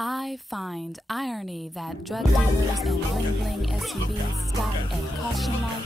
I find irony that drug dealers and bling bling SUVs stop at caution light,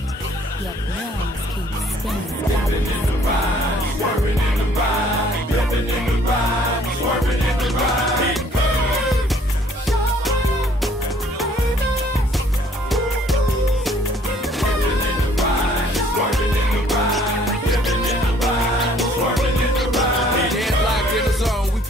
yet millions keep spinning.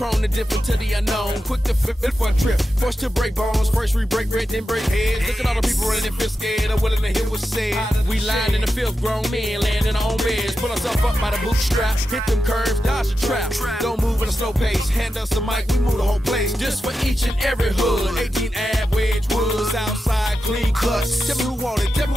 Prone to dip into the unknown. Quick to flip it for a trip. Forced to break bones. First we break bread, then break heads. Look at all the people running and feel scared or willing to hear what's said. We lying in the fifth, grown men laying in our own beds. Pull ourselves up by the bootstraps, Hit them curves, dodge the trap. Don't move at a slow pace. Hand us the mic, we move the whole place. Just for each and every hood.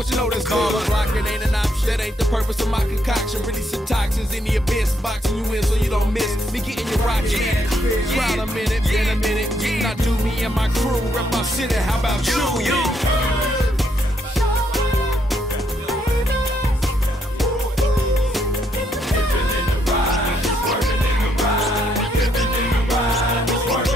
What you know that's. Block it ain't an option. That ain't the purpose of my concoction. Releasing toxins in the abyss. Boxing you in so you don't miss. Me getting your rocket. Crowd a minute, been a minute. Now do me and my crew, rep my city. How about you? you?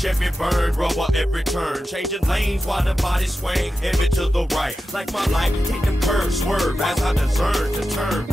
Chevy burn, rubber every turn. Changing lanes while the body swing heavy to the right. Like my life, hit them curves, swerve as I discern to turn the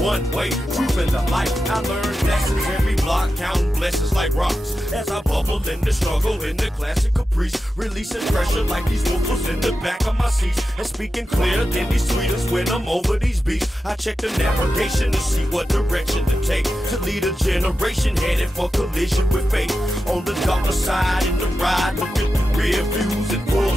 one way. In the light, I learned lessons every block, counting blessings like rocks. As I bubble in the struggle in the classic caprice, releasing pressure like these woofers in the back of my seats. And speaking clear than these tweeters when I'm over these beats. I check the navigation to see what direction to take to lead a generation headed for collision with fate. On the darker side in the ride, look at the rear views at full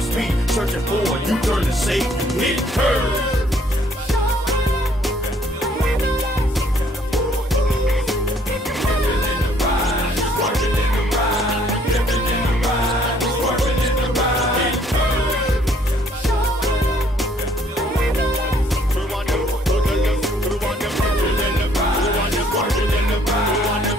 speed, searching for a U-turn to save you hit her.